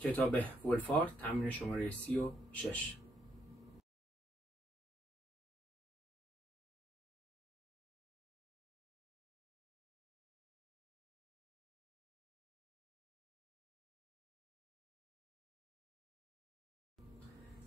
کتاب ولفارد تمرین شماره سی و شش.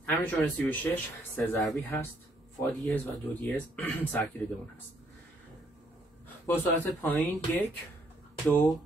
تمرین شماره سی و شش سه ضربی هست. فا دیز و دو دیز سرکلیدمون هست. با سرعت پایین یک دو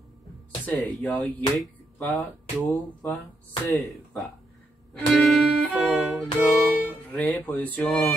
سه یا یک و دو و سه و ری فا لا ر position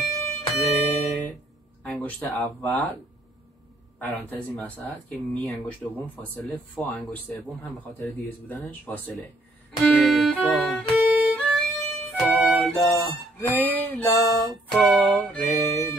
انگشت اول پرانتز این وسط که می انگشت دوم فاصله فا انگشت سوم هم به خاطر دیز بودنش فاصله. ر فا فا لا فا ر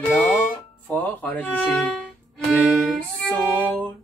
لا فا خارج میشیم ر سول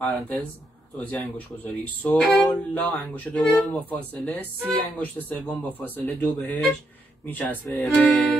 پرانتز توضیح انگشت گذاری سول لا انگشت دوم با فاصله سی انگشت سوم با فاصله دو بهش میچسبه. ر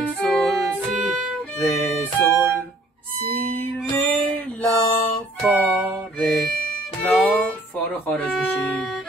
سول سی. ر سول سی. ر لا فا ر. لا فا رو خارج میشیم.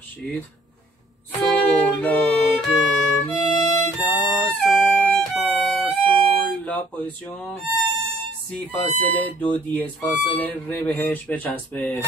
ببخشید. سول لا دو می لا سول فا سول لا position. سی فاصله دو دیز فاصله ر بهش بچسبه.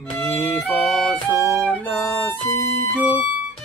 می فا سول سی دو.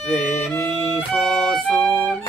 ر می فا سول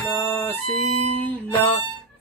سی لا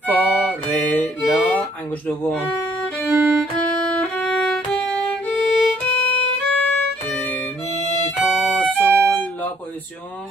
فا ر لا. انگشت دوم. position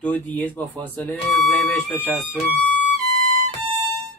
دو دیز با فاصله ر بهش بچسبه.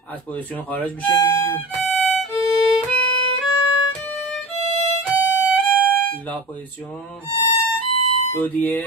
از position خارج میشیم. لا position دو دیز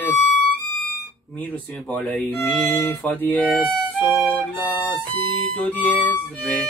می رو سیم بالایی. می فا دیز سول لا سی دو دیز ر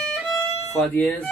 فا دیز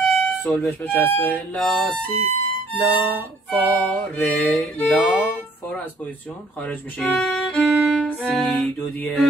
سول بهش بچسبه. لا سی لا فا ر لا. از position خارج میشیم سی دو دیز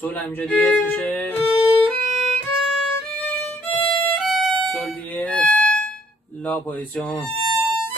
سول همینجا دیز میشه. سول دیز لا position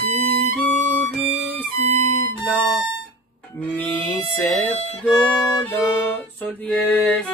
سی دو ر سی لا. می صفر دو لا. سول دیز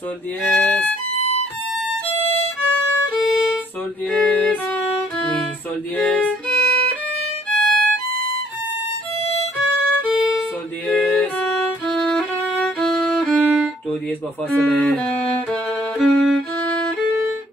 سول دیز سول دیز می سول دیز سول دیز دو دیز با فاصله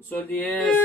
سول دیز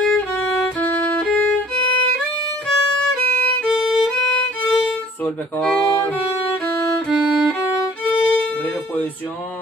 سول بکار ری پوزیشن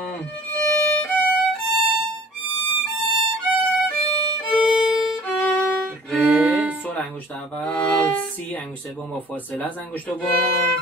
انگشت اول سی انگشت سوم با فاصله از انگشت دوم.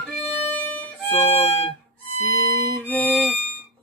سول سی ر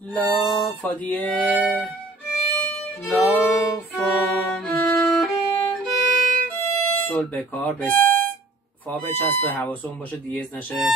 لا فا دیه لا فام سول بکار به فا بچسبه حواسمون باشه دیز نشه.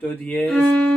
دو دیز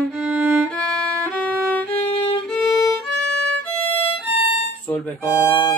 سول بکار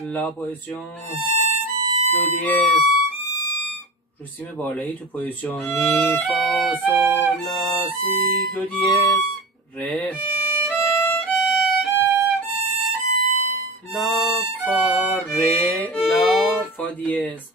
لا position. دو دیز رو سیم بالایی تو position. می فا سول لا سی. دو دیز ر لا فا ر لا فا دیز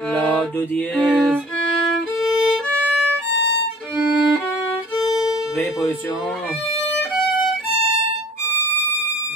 لا دو دیز ر پوزیشن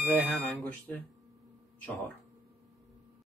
ر هم انگشته. چهار.